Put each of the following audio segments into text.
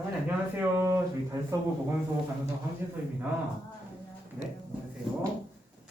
할머니 안녕하세요. 저희 달서구 보건소 간호사 황진서입니다. 아, 안녕하세요. 네, 안녕하세요.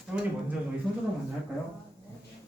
할머니 먼저 저희 손소독 먼저 할까요? 아, 네.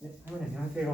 네, 할머니 안녕하세요.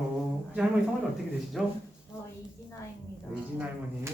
혹시 할머니 성함이 어떻게 되시죠? 저 이진아입니다. 이진 할머니.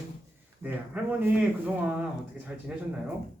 네, 할머니 그동안 어떻게 잘 지내셨나요?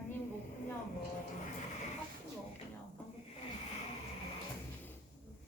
아니 뭐 그냥 뭐 똑같이 뭐 그냥 한국처럼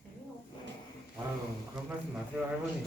재미없어요. 아유, 그런 말씀 마세요, 할머니.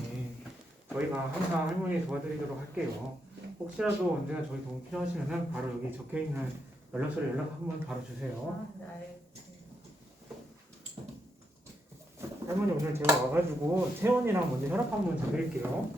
저희가 항상 할머니 도와드리도록 할게요. 혹시라도 언제나 저희 도움 필요하시면 바로 여기 적혀 있는 연락처로 연락 한번 바로 주세요. 아, 네. 할머니 오늘 제가 와가지고 체온이랑 먼저 혈압 한번 재드릴게요.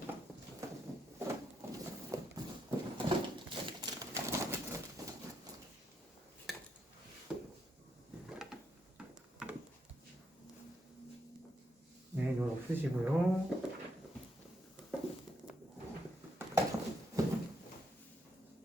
없으시고요.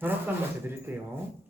혈압도 한번 재드릴게요.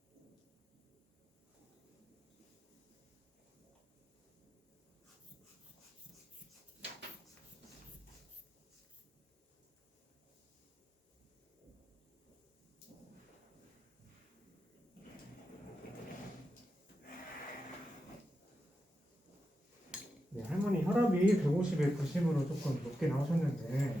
네, 할머니 혈압이 150에 90으로 조금 높게 나오셨는데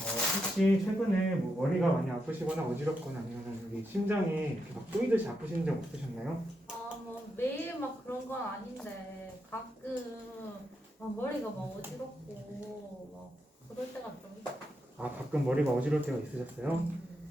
어, 혹시 최근에 뭐 머리가 많이 아프시거나 어지럽거나 아니면 여기 심장이 이렇게 막 쪼이듯이 아프신 적 없으셨나요? 아, 뭐 매일 막 그런 건 아닌데 가끔 막 머리가 막 어지럽고 막 그럴 때가 좀 있어요. 아 가끔 머리가 어지러울 때가 있으셨어요?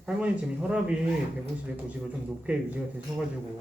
할머니 지금 혈압이 150에 90을 좀 높게 유지가 되셔가지고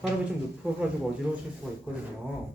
혈압이 좀 높아가지고 어지러우실 수가 있거든요.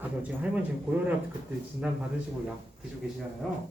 그래서 지금 할머니 지금 고혈압 그때 진단 받으시고 약 드시고 계시잖아요.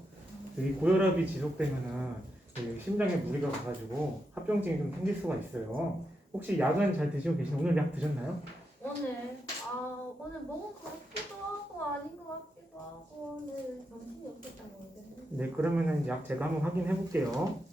이 고혈압이 지속되면은 이 심장에 무리가 가가지고 합병증이 좀 생길 수가 있어요. 혹시 약은 잘 드시고 계시나요? 오늘 약 드셨나요? 오늘 아 오늘 먹은 것 같기도 하고 아닌 것 같기도 하고 오늘 정신이 없었던 것 같은데. 네, 그러면은 약 제가 한번 확인해 볼게요.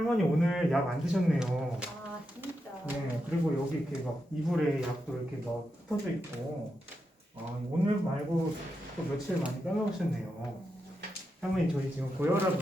할머니 오늘 약 안 드셨네요. 아 진짜. 네, 그리고 여기 이렇게 막 이불에 약도 이렇게 막 흩어져 있고, 아, 오늘 말고 또 며칠 많이 빼먹으셨네요. 할머니 저희 지금 고혈압은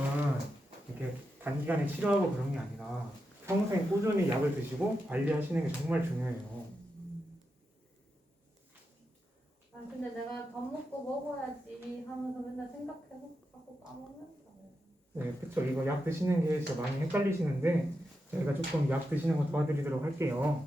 이렇게 단기간에 치료하고 그런 게 아니라 평생 꾸준히 약을 드시고 관리하시는 게 정말 중요해요. 아 근데 내가 밥 먹고 먹어야지 하면서 맨날 생각해서 자꾸 까먹는다. 네, 그쵸. 이거 약 드시는 게 진짜 많이 헷갈리시는데 저희가 조금 약 드시는 거 도와드리도록 할게요.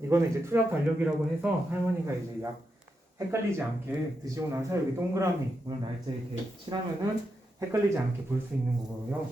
이거는 이제 투약 달력이라고 해서 할머니가 이제 약 헷갈리지 않게 드시고 나서 여기 동그라미 오늘 날짜 이렇게 칠하면은 헷갈리지 않게 볼 수 있는 거고요.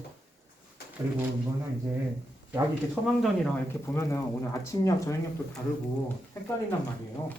그리고 이거는 이제 약이 이렇게 처방전이랑 이렇게 보면은 오늘 아침약, 저녁약도 다르고 헷갈린단 말이에요.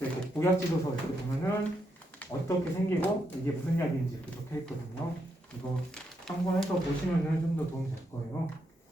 이렇게 보약지도서 이렇게 보면은 어떻게 생기고 이게 무슨 약인지 이렇게 적혀 있거든요. 이거 참고해서 보시면은 좀 더 도움이 될 거예요.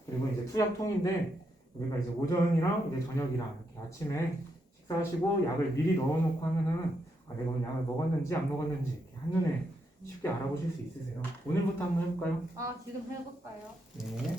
그리고 이제 투약통인데 우리가 이제 오전이랑 이제 저녁이랑 이렇게 아침에 식사하시고 약을 미리 넣어놓고 하면은 아, 내가 오늘 약을 먹었는지 안 먹었는지 이렇게 한눈에 쉽게 알아보실 수 있으세요. 오늘부터 한번 해볼까요? 아 지금 해볼까요? 네.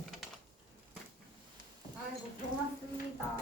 아이고 고맙습니다.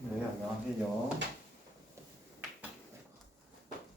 네, 안녕하세요.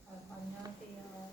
아, 안녕하세요.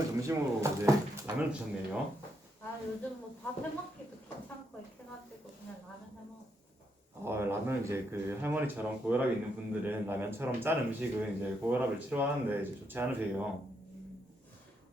할머니 점심으로 이제 라면 드셨네요. 아 요즘 뭐 밥 해먹기도 귀찮고 이렇게 해가지고 그냥 라면 해먹어. 아, 라면 이제 그 할머니처럼 고혈압이 있는 분들은 라면처럼 짠 음식은 이제 고혈압을 치료하는데 이제 좋지 않으세요.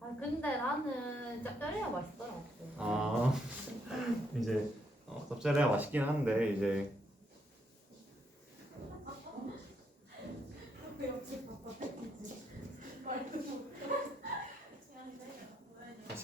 아 근데 나는 짭짤해야 맛있어요. 아, 이제 어, 짭짤해야 맛있긴 한데 이제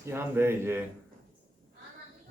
있긴 한데 이제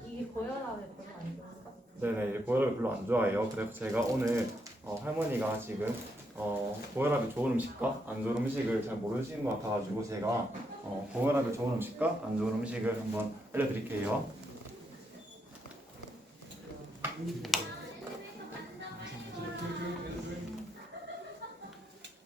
이게 고혈압에 별로 안 좋은가? 네네 이제 고혈압이 별로 안 좋아해요. 그래서 제가 오늘 어, 할머니가 지금 어, 고혈압이 좋은 음식과 안 좋은 음식을 잘 모르시는 것 같아가지고 제가 어, 고혈압이 좋은 음식과 안 좋은 음식을 한번 알려드릴게요.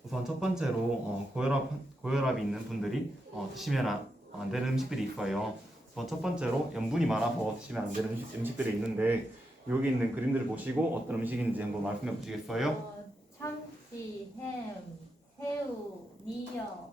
우선 첫 번째로 어, 고혈압 고혈압이 있는 분들이 어, 드시면 안, 안 되는 음식들이 있어요. 첫 번째로 염분이 많아서 드시면 안 되는 음식, 음식 들이 있는데 여기 있는 그림들을 보시고 어떤 음식인지 한번 말씀해 보시겠어요? 어, 참치, 햄, 새우, 미역,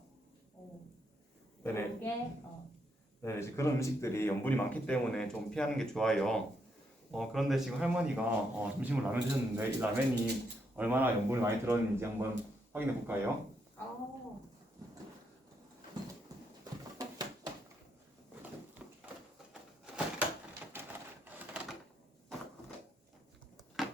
어, 네네. 조개, 어, 네, 이제 그런 음식들이 염분이 많기 때문에 좀 피하는 게 좋아요. 어, 그런데 지금 할머니가 어, 점심을 라면 드셨는데 이 라면이 얼마나 염분이 많이 들어있는지 한번 확인해 볼까요? 어,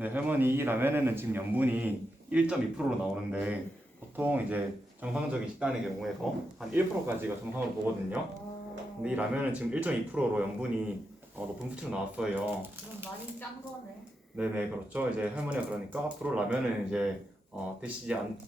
네, 할머니 이 라면에는 지금 염분이 1.2%로 나오는데 보통 이제 정상적인 식단의 경우에서 한 1%까지가 정상으로 보거든요. 어, 근데 이 라면은 지금 1.2%로 염분이 어, 높은 수치로 나왔어요. 그럼 많이 짠 거네. 네네 그렇죠. 이제 할머니가 그러니까 앞으로 라면은 이제 어, 드시지 않,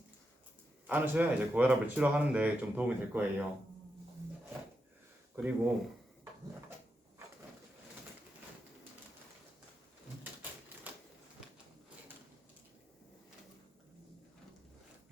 않으셔야 이제 고혈압을 치료하는데 좀 도움이 될 거예요. 그리고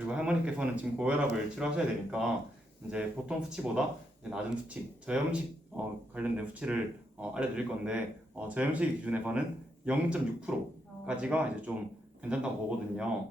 그리고 할머니께서는 지금 고혈압을 치료하셔야 되니까 이제 보통 수치보다 이제 낮은 수치, 저염식 어, 관련된 수치를 어, 알려드릴 건데 어, 저염식 기준에서는 0.6% 어, 까지가 이제 좀 괜찮다고 보거든요.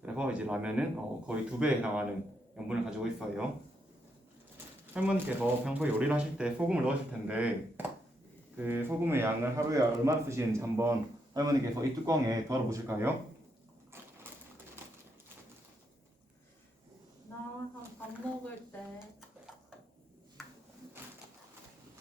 그래서 이제 라면은 어, 거의 두 배에 해당하는 염분을 가지고 있어요. 할머니께서 평소에 요리를 하실 때 소금을 넣으실 텐데 그 소금의 양을 하루에 얼마나 쓰시는지 한번 할머니께서 이 뚜껑에 덜어 보실까요? 나 밥 먹을 때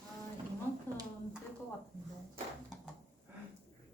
아, 이만큼 쓸 것 같은데.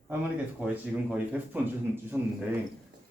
할머니께서 거의 지금 거의 100스푼 주셨, 주셨는데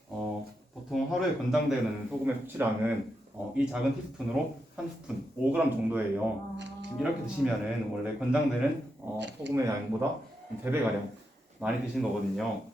어, 보통 하루에 권장되는 소금의 섭취량은 어, 이 작은 티스푼으로 한 스푼, 5g 정도예요. 아, 이렇게 드시면은 원래 권장되는 어, 소금의 양보다 3배 가량 많이 드신 거거든요.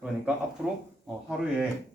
그러니까 앞으로 어, 하루에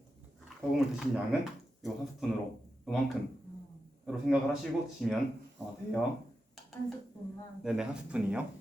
소금을 드신 양은 요한 스푼으로 요만큼으로 음, 생각을 하시고 드시면 어, 돼요. 한 스푼만. 네네 한 스푼이요.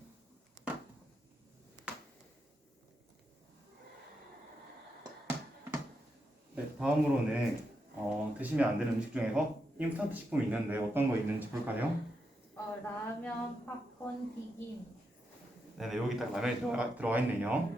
네 다음으로는 어, 드시면 안 되는 음식 중에서 인스턴트 식품이 있는데 어떤 거 있는지 볼까요? 어, 라면, 팝콘, 튀김. 네네 여기 딱 라면이 들어가, 들어가 있네요.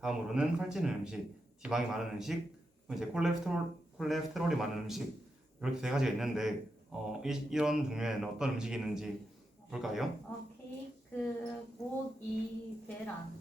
다음으로는 살찌는 음식, 지방이 많은 음식, 이제 콜레스테롤 콜레스테롤이 많은 음식 이렇게 세 가지가 있는데 어, 이, 이런 종류에는 어떤 음식이 있는지 볼까요? 어, 케이크, 고기, 계란.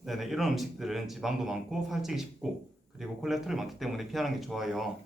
네네 이런 음식들은 지방도 많고 살찌기 쉽고 그리고 콜레스테롤이 많기 때문에 피하는 게 좋아요.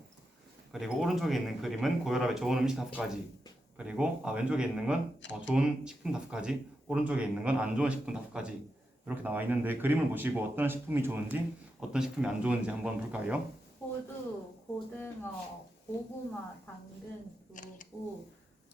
그리고 오른쪽에 있는 그림은 고혈압에 좋은 음식 다섯 가지. 그리고 아 왼쪽에 있는 건 어, 좋은 식품 다섯 가지. 오른쪽에 있는 건 안 좋은 식품 다섯 가지. 이렇게 나와 있는데 그림을 보시고 어떤 식품이 좋은지 어떤 식품이 안 좋은지 한번 볼까요? 호두, 고등어, 고구마, 당근, 두부,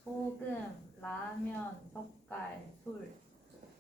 소금, 라면, 젓갈, 술.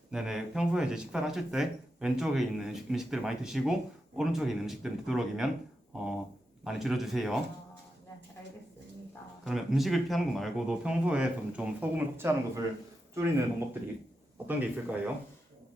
네네 평소에 이제 식사를 하실 때 왼쪽에 있는 음식- 음식들을 많이 드시고 오른쪽에 있는 음식들은 되도록이면 어, 많이 줄여주세요. 어, 네, 알겠습니다. 그러면 음식을 피하는 거 말고도 평소에 좀, 좀 소금을 섭취하는 것을 줄이는 방법들이 어떤 게 있을까요?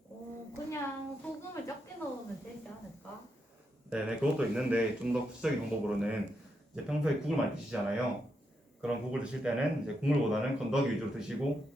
어, 그냥 소금을 적게 넣으면 되지 않을까? 네네 그것도 있는데 좀 더 구체적인 방법으로는 이제 평소에 국을 많이 드시잖아요. 그런 국을 드실 때는 이제 국물보다는 건더기 위주로 드시고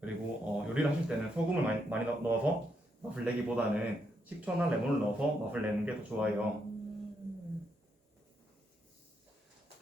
그리고 어, 요리를 하실 때는 소금을 많이, 많이 넣- 넣어서 맛을 내기보다는 식초나 레몬을 넣어서 맛을 내는 게 더 좋아요. 음,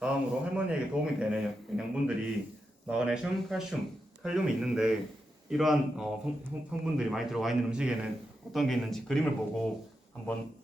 다음으로 할머니에게 도움이 되는 영양분들이 마그네슘, 칼슘, 칼륨이 있는데 이러한 어, 성분들이 많이 들어가 있는 음식에는 어떤 게 있는지 그림을 보고 한번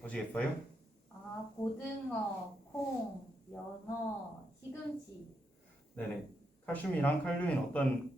보시겠어요? 아 고등어, 콩, 연어, 시금치, 네네. 칼슘이랑 칼륨이는 어떤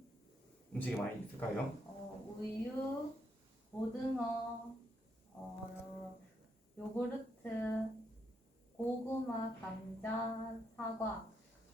음식이 많이 있을까요? 어, 우유, 고등어, 어, 요구르트, 고구마, 감자, 사과.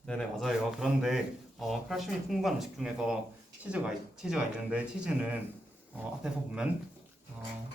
네네 맞아요. 그런데 어, 칼슘이 풍부한 음식 중에서 치즈가 있- 치즈가 있는데 치즈는 어, 앞에서 보면 어,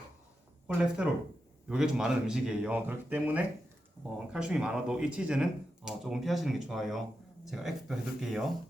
콜레스테롤 요게 좀 많은 음식이에요. 그렇기 때문에 어, 칼슘이 많아도 이 치즈는 어, 조금 피하시는 게 좋아요. 제가 X표 해둘게요.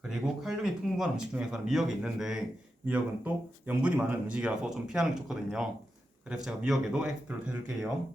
그리고 칼륨이 풍부한 음식 중에서는 미역이 있는데 미역은 또 염분이 많은 음식이라서 좀 피하는 게 좋거든요. 그래서 제가 미역에도 X표를 해줄게요.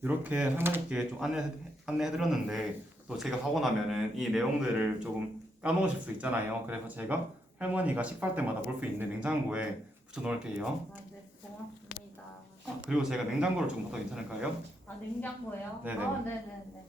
이렇게 할머니께 좀 안내 안내해드렸는데 또 제가 하고 나면은 이 내용들을 조금 까먹으실 수 있잖아요. 그래서 제가 할머니가 식할 때마다 볼 수 있는 냉장고에 붙여놓을게요. 아, 네, 고맙습니다. 아, 그리고 제가 냉장고를 조금 봐도 괜찮을까요? 아, 냉장고요? 네네. 아, 네네네.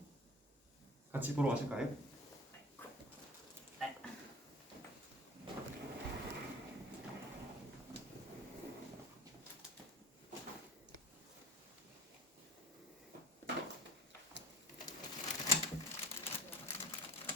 같이 보러 가실까요?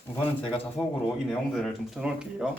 우선은 제가 자석으로 이 내용들을 좀 붙여놓을게요.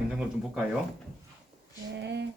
냉장고를 좀 볼까요? 네.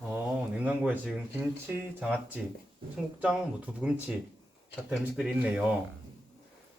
어, 냉장고에 지금 김치, 장아찌, 청국장, 뭐 두부김치 같은 음식들이 있네요.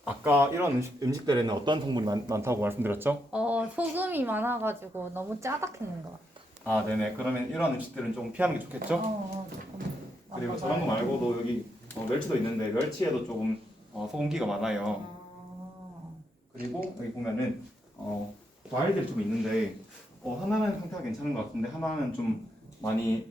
아까 이런 음식, 음식들에는 어떤 성분이 많, 많다고 말씀드렸죠? 어, 소금이 많아가지고 너무 짜닥했는 것 같아. 아, 네네. 그러면 이런 음식들은 좀 피하는 게 좋겠죠? 어, 어, 조금. 그리고 저런 거 말고도 여기 어, 멸치도 있는데 멸치에도 조금 어, 소금기가 많아요. 아, 그리고 여기 보면은 어, 과일들이 좀 있는데 어, 하나는 상태가 괜찮은 것 같은데 하나는 좀 많이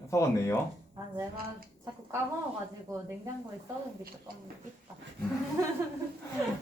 썩었네요. 아, 내가 자꾸 까먹어가지고 냉장고에 썩은 게 조금 있다.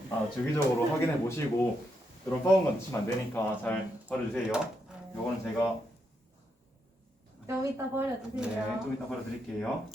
아, 주기적으로 확인해 보시고 이런 썩은 건 드시면 안 되니까 잘 버려주세요. 네. 요거는 제가 좀 이따 버려주세요. 네, 좀 이따 버려드릴게요.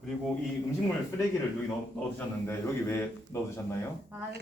그리고 이 음식물 쓰레기를 여기 넣어, 넣어두셨는데 여기 왜 넣어두셨나요? 아,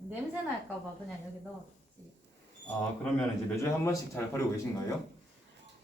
냄새 날까봐 그냥 여기 넣어. 아 그러면 이제 매주에 한 번씩 잘 버리고 계신가요?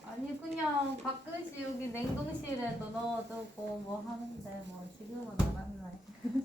아니 그냥 가끔씩 여기 냉동실에도 넣어두고 뭐 하는데 뭐 지금은 안 하네.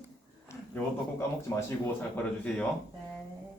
이것도 꼭 까먹지 마시고 잘 버려주세요. 네.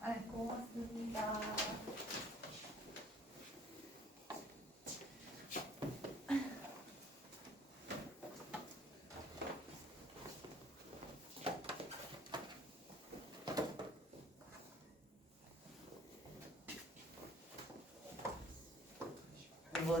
아 고맙습니다.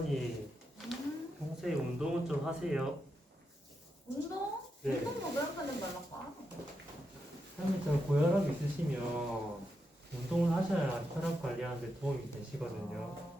할머니 평소에 운동은 좀 하세요? 운동? 네. 운동 뭐 그런 거는 별로 안 할머니처럼 고혈압 있으시면 운동을 하셔야 혈압 관리하는데 도움이 되시거든요.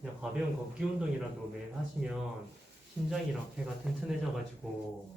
그냥 가벼운 걷기 운동이라도 매일 하시면 심장이랑 폐가 튼튼해져가지고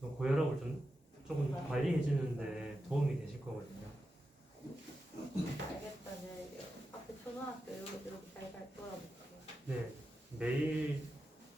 좀 고혈압을 좀 조금 관리해 주는데 도움이 되실 거거든요. 알겠다. 네. 앞에 초등학교 이렇게 잘잘 돌아볼게요. 네, 매일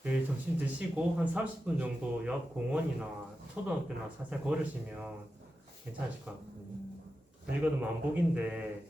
매일 점심 드시고 한 30분 정도 옆 공원이나 초등학교나 살살 걸으시면 괜찮으실 것 같거든요. 이거는 만복인데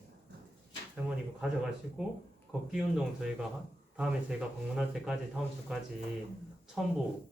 할머니 이거 가져가시고 걷기 운동 저희가 하- 다음에 제가 방문할 때까지 다음 주까지 첨보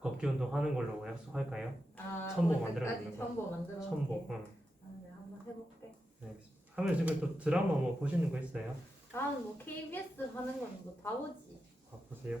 걷기 운동 하는 걸로 약속할까요? 아, 뭐 만들어 놓는 거. 첨보 만들어. 첨보. 응. 아, 네, 한번 해볼게. 네. 하면 지금 또 드라마 뭐 보시는 거 있어요? 다음 뭐 KBS 하는 건뭐다 보지. 아, 보세요.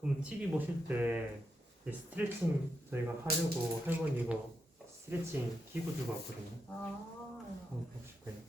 그럼 TV 보실 때 이제 스트레칭 저희가 하려고 할머니 이거 스트레칭 기구 주고 왔거든요. 아, 한번 보실 거예요.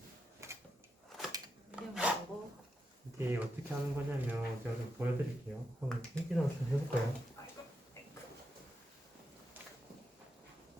이 어떻게 하는 거냐면 제가 좀 보여드릴게요. 한번 일어나 좀 해볼까요?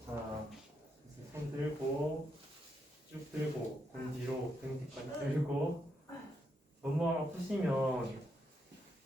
자, 손 들고 쭉 들고 등 뒤로 등 뒤까지 들고 너무 아프시면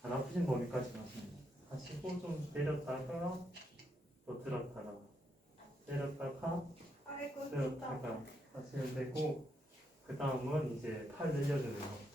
안 아프신 범위까지 하시고 좀 내렸다가 또 들었다가 내렸다가 아이고 들었다가 하시면 되고 그 다음은 이제 팔 늘려주는 거.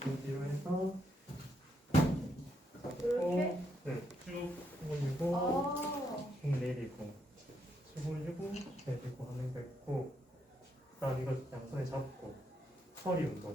등 뒤로 해서 잡고? 네, 쭉 올리고 아, 쭉 내리고 쭉 올리고 내리고 하는 거 있고 그 다음 이거 양손에 잡고 허리 운동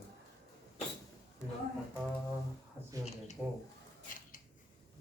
이렇다가 하시면 되고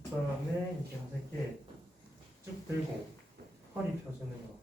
그다음에 이제 하실 게쭉 들고 허리 펴주는 거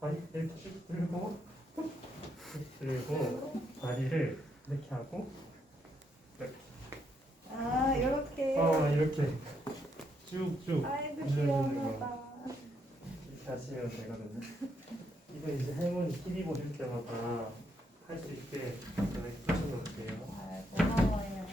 허리 이렇게 쭉 들고 쭉 들고 다리를 이렇게 하고 아 이렇게 어 이렇게 쭉쭉 아이고 올려주는 귀여워다 이렇게 하시면 되거든요. 이거 이제 할머니 TV 보실 때마다 할 수 있게 제가 이렇게 붙여놓을게요. 아, 고마워요.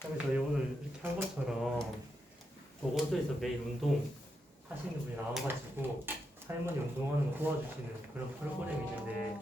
그다음에 저희 오늘 이렇게 한 것처럼 보건소에서 매일 운동 하시는 분이 나와가지고 할머니 운동하는 거 도와주시는 그런 프로그램이 있는데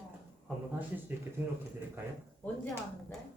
한번 하실 수 있게 등록해 드릴까요? 언제 하는데?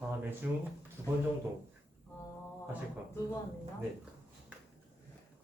아 매주 두 번 정도. 아, 하실 것두 번이나? 네.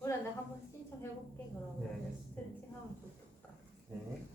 그래, 내가 한번 신청해볼게, 그러면. 네, 알겠습니다. 스트레칭 하면 좋겠다. 네.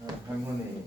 아, 할머니.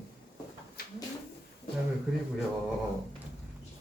할머니 그리고요.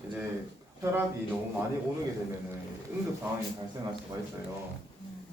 이제 혈압이 너무 많이 오르게 되면은 응급 상황이 발생할 수가 있어요.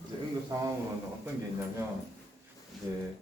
이제 응급 상황으로는 어떤 게 있냐면 이제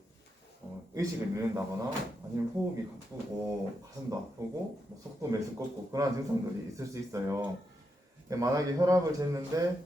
어, 의식을 잃는다거나 아니면 호흡이 가쁘고 가슴도 아프고 뭐 속도 메스껍고 그런 증상들이 있을 수 있어요. 만약에 혈압을 쟀는데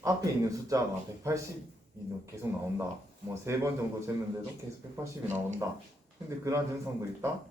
앞에 있는 숫자가 180이 계속 나온다. 뭐 세 번 정도 쟀는데도 계속 180이 나온다. 근데 그러한 증상도 있다.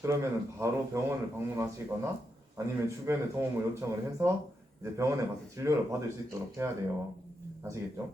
그러면은 바로 병원을 방문하시거나 아니면 주변에 도움을 요청을 해서 이제 병원에 가서 진료를 받을 수 있도록 해야 돼요. 아시겠죠?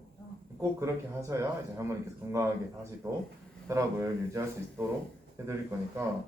꼭 그렇게 하셔야 이제 할머니께서 건강하게 다시 또 혈압을 유지할 수 있도록 해드릴 거니까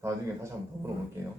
나중에 다시 한번 더 물어볼게요.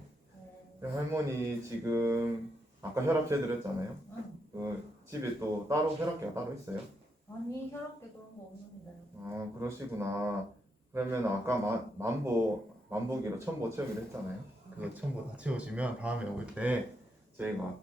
네. 할머니 지금 아까 혈압 재드렸잖아요. 응. 그 집에 또 따로 혈압계가 따로 있어요? 아니, 혈압계 그런 거 없는데. 아 그러시구나. 그러면 아까 마, 만보 만보기로 천보 채우기로 했잖아요. 그 천보 다 채우시면 다음에 올 때 저희가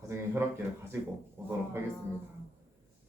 가정의 혈압계를 가지고 오도록 하겠습니다.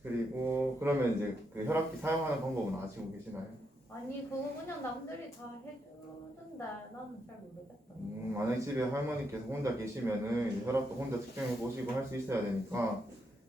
그리고 그러면 이제 그 혈압기 사용하는 방법은 아시고 계시나요? 아니, 그거 그냥 남들이 다 해주던데, 나는 잘 모르겠다. 음, 만약 집에 할머니께서 혼자 계시면은 이제 혈압도 혼자 측정해 보시고 할 수 있어야 되니까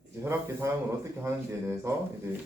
이제 혈압기 사용을 어떻게 하는지에 대해서 이제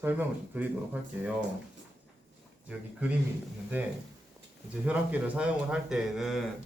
설명을 좀 드리도록 할게요. 여기 그림이 있는데 이제 혈압기를 사용을 할 때에는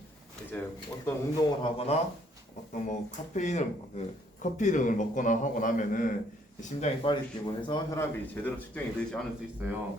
이제 어떤 운동을 하거나 어떤 뭐 카페인을 그 커피 등을 먹거나 하고 나면은 심장이 빨리 뛰고 해서 혈압이 제대로 측정이 되지 않을 수 있어요.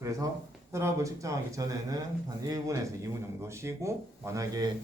그래서 혈압을 측정하기 전에는 한 1분에서 2분 정도 쉬고 만약에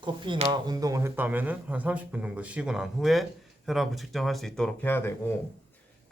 커피나 운동을 했다면은 한 30분 정도 쉬고 난 후에 혈압을 측정할 수 있도록 해야 되고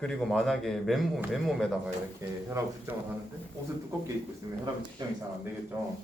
그리고 만약에 맨몸 맨몸에다가 이렇게 혈압을 측정을 하는데 옷을 두껍게 입고 있으면 혈압이 측정이 잘 안 되겠죠.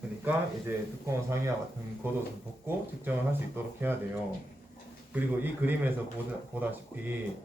그러니까 이제 두꺼운 상의와 같은 겉옷을 벗고 측정을 할 수 있도록 해야 돼요. 그리고 이 그림에서 보다, 보다시피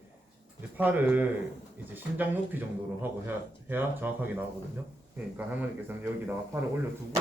이제 팔을 이제 심장 높이 정도로 하고 해야, 해야 정확하게 나오거든요. 그러니까 할머니께서는 여기다가 팔을 올려두고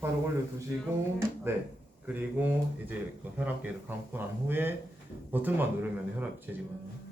팔을 올려두시고 네 그리고 이제 그 혈압계를 감고 난 후에 버튼만 누르면 혈압이 재지거든요.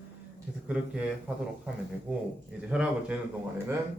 그래서 그렇게 하도록 하면 되고 이제 혈압을 재는 동안에는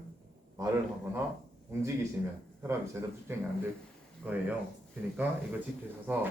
말을 하거나 움직이시면 혈압이 제대로 측정이 안 될 거예요. 그러니까 이거 지키셔서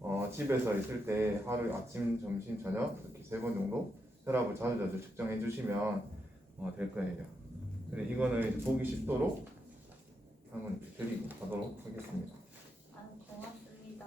어, 집에서 있을 때 하루 아침, 점심, 저녁 이렇게 세 번 정도 혈압을 자주 자주 측정해 주시면 어, 될 거예요. 그래 이거는 이제 보기 쉽도록 한번 드리고 가도록 하겠습니다. 아, 고맙습니다.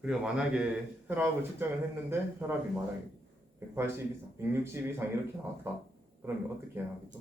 그리고 만약에 혈압을 측정을 했는데 혈압이 만약에 180 이상, 160 이상 이렇게 나왔다. 그러면 어떻게 해야 하겠죠?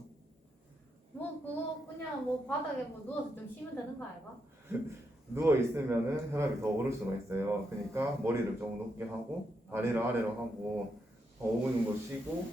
뭐, 그거 그냥 뭐 바닥에 뭐 누워서 좀 쉬면 되는 거 아이가? 누워 있으면은 혈압이 더 오를 수가 있어요. 그러니까 머리를 좀 높게 하고 다리를 아래로 하고 5분 정도 쉬고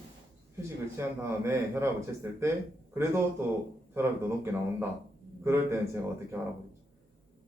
휴식을 취한 다음에 혈압을 쟀을 때 그래도 또 혈압이 더 높게 나온다. 그럴 때는 제가 어떻게 알아보죠?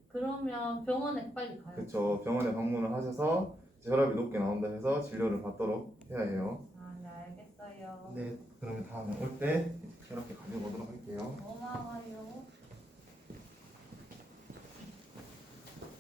그러면 병원에 빨리 가요. 그렇죠. 병원에 방문을 하셔서 혈압이 높게 나온다 해서 진료를 받도록 해야 해요. 아, 네, 알겠어요. 네, 그러면 다음에 올 때 이렇게 가지고 오도록 할게요. 고마워요.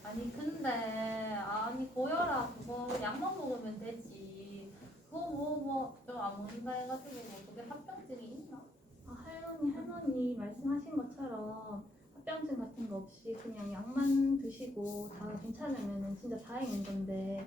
아니 근데 아니 고혈압 그거 약만 먹으면 되지. 그거 뭐 뭐 좀안 먹는다 해가지고 뭐 그게 합병증이 있나? 아, 할머니, 할머니 말씀하신 것처럼 합병증 같은 거 없이 그냥 약만 드시고 다 괜찮으면 진짜 다행인 건데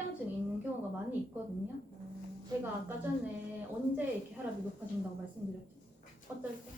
합병증이 있는 경우가 많이 있거든요. 제가 아까 전에 언제 이렇게 혈압이 높아진다고 말씀드렸죠? 어떨 때?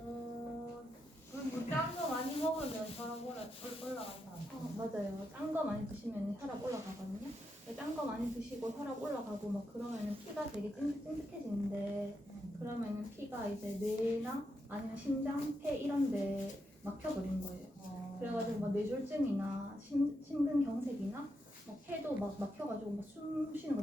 어, 그짠거 많이 먹으면 혈압 올라 올라간다. 어, 맞아요. 짠 거 많이 드시면 혈압 올라가거든요. 짠 거 많이 드시고 혈압 올라가고 막 그러면 피가 되게 찐득찐득해지는데 그러면 피가 이제 뇌나 아니면 심장, 폐 이런 데 막혀버린 거예요. 어. 그래가지고 막 뇌졸중이나 심, 심근경색이나 막 폐도 막 막혀가지고 막 숨 쉬는 거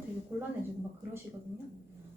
되게 곤란해지고 막 그러시거든요.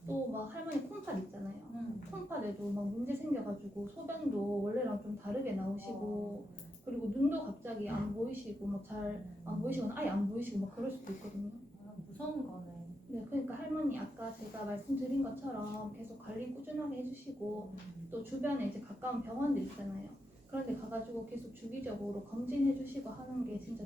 또 막 할머니 콩팥 있잖아요. 음. 콩팥에도 막 문제 생겨가지고 소변도 원래랑 좀 다르게 나오시고 그리고 눈도 갑자기 안 보이시고 막 잘 안 보이시거나 아예 안 보이시고 막 그럴 수도 있거든요. 아, 무서운 거네. 네, 그러니까 할머니 아까 제가 말씀드린 것처럼 계속 관리 꾸준하게 해주시고 또 주변에 이제 가까운 병원들 있잖아요. 그런데 가가지고 계속 주기적으로 검진해주시고 하는 게 진짜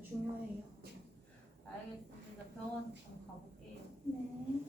중요해요. 알겠습니다. 병원 좀 가볼게요. 네.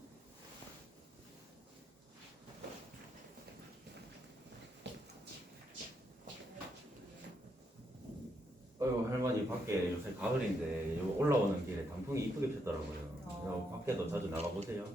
어휴 할머니 밖에 요새 가을인데 요 올라오는 길에 단풍이 이쁘게 폈더라고요. 어. 요 밖에도 자주 나가 보세요.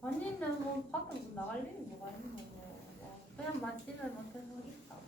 아니 근데 뭐 밖에 뭐 나갈 일이 뭐가 있는 거 뭐, 그냥 맛집에만 계속 있다고.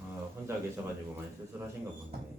아 혼자 계셔가지고 많이 쓸쓸하신가 보네.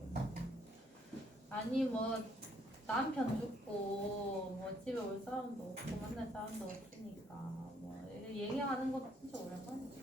아니 뭐 남편 죽고 뭐 집에 올 사람도 없고 만날 사람도 없으니까 뭐 얘기하는 것도 진짜 오랜만이지.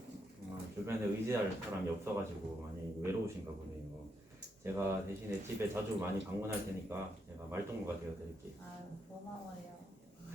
어, 주변에 의지할 사람이 없어가지고 많이 외로우신가 보네요. 제가 대신에 집에 자주 많이 방문할 테니까 제가 말동무가 되어드릴게요. 아유 고마워요.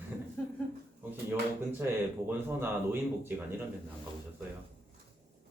혹시 요 근처에 보건소나 노인복지관 이런 데는 안 가보셨어요?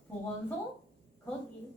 보건소? 거기?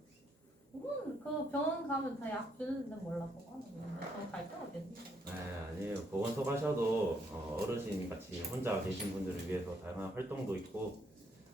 그건 그 병원 가면 다 약 주는데 몰라 보건은 저갈 데가 어딨지? 네, 아니에요. 보건소 가셔도 어, 어르신 같이 혼자 계신 분들을 위해서 다양한 활동도 있고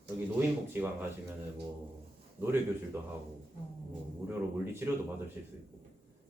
여기 노인복지관 가시면은 뭐 노래 교실도 하고 뭐 무료로 물리 치료도 받으실 수 있고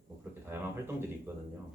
뭐 그렇게 다양한 활동들이 있거든요.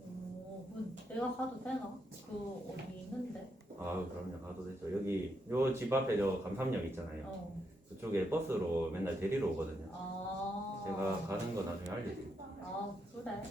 오, 그 내가 가도 되나? 그 어디 있는데? 아 그럼요 가도 되죠. 여기 요 집 앞에 저 감삼역 있잖아요. 어. 그쪽에 버스로 맨날 데리러 오거든요. 아. 제가 가는 거 나중에 알려드릴게요. 아 그래.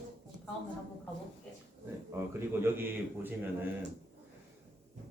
다음에 한번 가볼게. 네. 어 그리고 여기 보시면은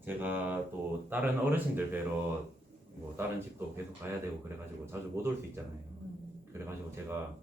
제가 또 다른 어르신들 뵈러 뭐 다른 집도 계속 가야 되고 그래가지고 자주 못 올 수 있잖아요. 음. 그래가지고 제가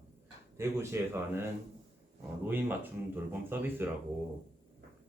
대구시에서 하는 어, 노인 맞춤 돌봄 서비스라고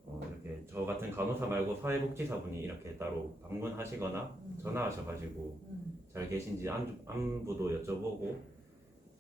어, 이렇게 저 같은 간호사 말고 사회복지사분이 이렇게 따로 방문하시거나 전화하셔가지고 음. 잘 계신지 안, 안부도 여쭤보고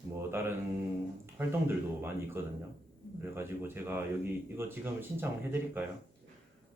뭐 다른 활동들도 많이 있거든요. 그래가지고 제가 여기 이거 지금 신청해드릴까요?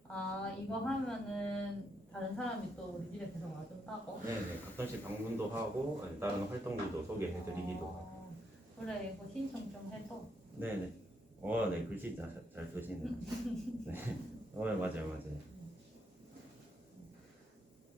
아 이거 하면은 다른 사람이 또 우리 집에 계속 와준다고? 네네 가끔씩 방문도 하고 아니, 다른 활동들도 소개해드리기도 하고 어, 그래 이거 신청 좀 해줘. 네네 어네 글씨 잘, 잘 쓰시네요 네어 맞아요 맞아요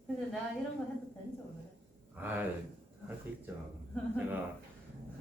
근데 내가 이런 거 해도 되는지 모르겠어. 아할 수 있죠 제가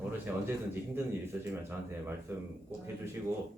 어르신 언제든지 힘든 일 있으시면 저한테 말씀 꼭 해주시고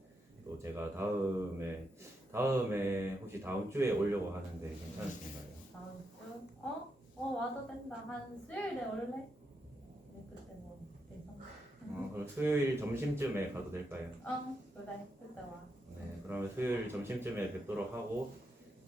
또 제가 다음에 다음에 혹시 다음 주에 오려고 하는데 괜찮으신가요? 다음 주? 어? 어 와도 된다. 한 수요일에 올래? 네, 그때 뭐 괜찮아. 어, 그럼 수요일 점심쯤에 가도 될까요? 어 그래 그때 와. 네, 그러면 수요일 점심쯤에 뵙도록 하고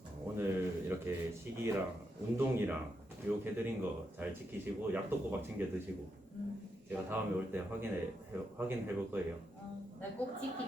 어, 오늘 이렇게 식이랑 운동이랑 교육해드린 거 잘 지키시고 약도 꼬박 챙겨 드시고 음. 제가 다음에 올 때 확인해 해- 확인해 볼 거예요. 어, 내가 꼭 지킬게.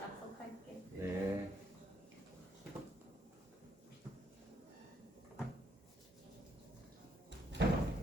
약속할게. 네.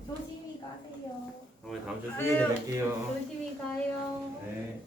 조심히 가세요. 어머니 다음 주에 수요일에 뵐게요. 조심히 가요. 네.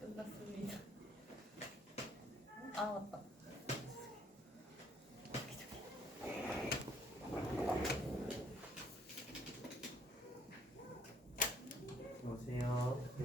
끝났습니다. 아 맞다.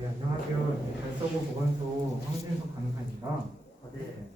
안녕하세요. 네, 달서구 보건소 황진석 간호사입니다. 아, 네.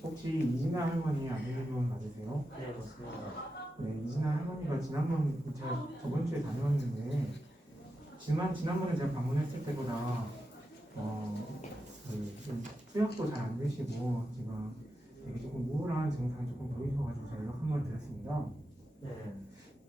혹시 이진아 할머니 안내료원 맞으세요? 네, 맞습니다. 네, 이진아 할머니가 지난번 제가 저번 주에 다녀왔는데 지난 지난번에 제가 방문했을 때보다 어, 그, 좀 투약도 잘안 되시고 지금 되게 조금 우울한 증상이 조금 보이셔가지고 제가 연락 한번 드렸습니다. 네.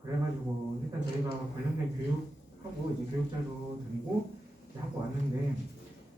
그래가지고 일단 저희가 관련된 교육하고 이제 교육자료 드리고 이제 하고 왔는데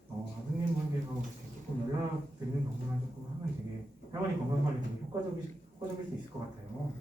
어, 아드님분께서 이렇게 조금 연락 드리는 방법만 조금 하면 되게 할머니 건강 관리 되게 효과적이 효과적일 수 있을 것 같아요.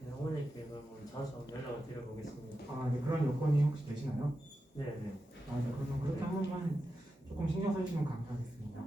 네, 어머니께 그러면 자주 한번 연락을 드려보겠습니다. 아, 네, 그런 여건이 혹시 되시나요? 네, 네. 아, 네, 그러면 그렇게 한 번만 조금 신경 써주시면 감사하겠습니다.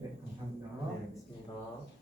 네, 감사합니다. 네, 알겠습니다.